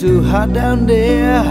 too hot down there.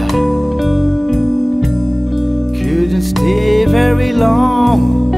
Couldn't stay very long.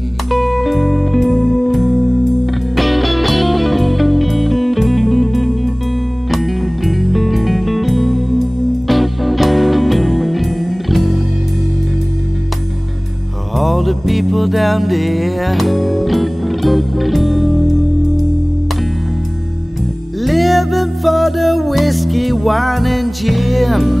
For the whiskey, wine, and gin.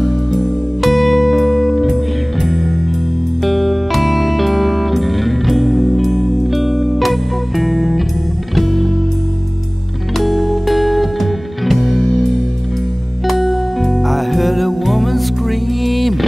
I heard a woman scream.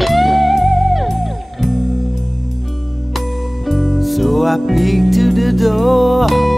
So I peeked to the door.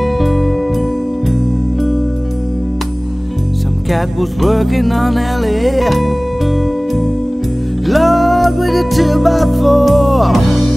Cat was working on LA. Lord, with a two by four.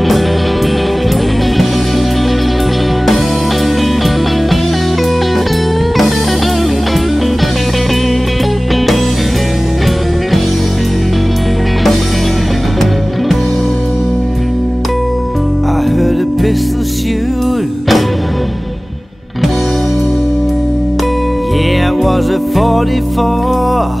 44.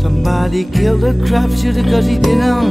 Somebody killed a crap shooter cause he didn't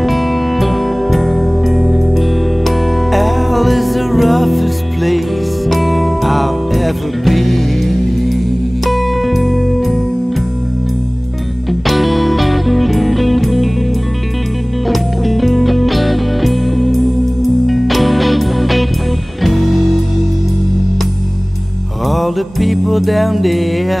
the people down there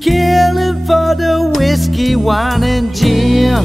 killing for the whiskey, wine, and gin.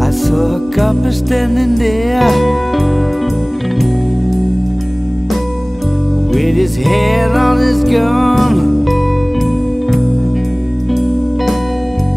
I saw a couple standing there with his hand on his gun.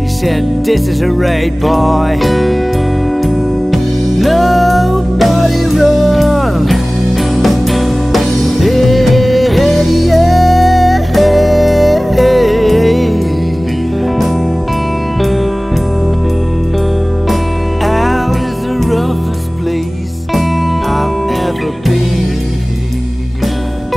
He said, This is a raid, boy.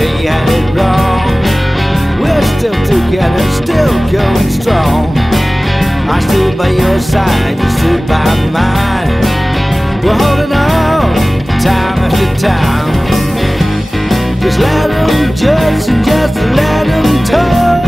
They had it wrong. We're still together, still going strong. I stood by your side, you stood by mine. We're holding on, time after time. Just let them judge and just let them talk.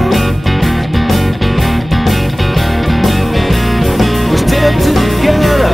We're still together,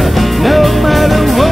no matter what.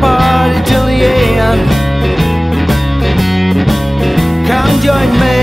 Party till the end. Come join me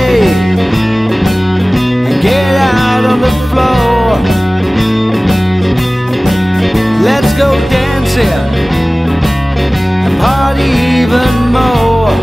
and get out on the floor. Let's go dancing and party even more.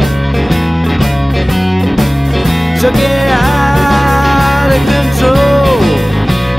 So get out of control,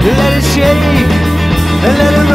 let it shake and let it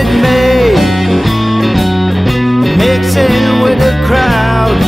with me, mix in with the crowd.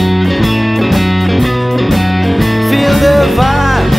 Feel the vibe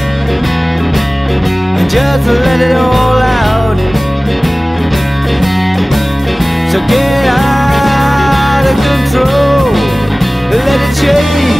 and just let it all out. So get out of control, let it shake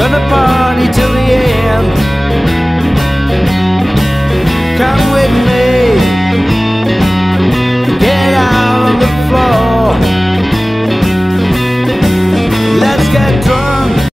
gonna party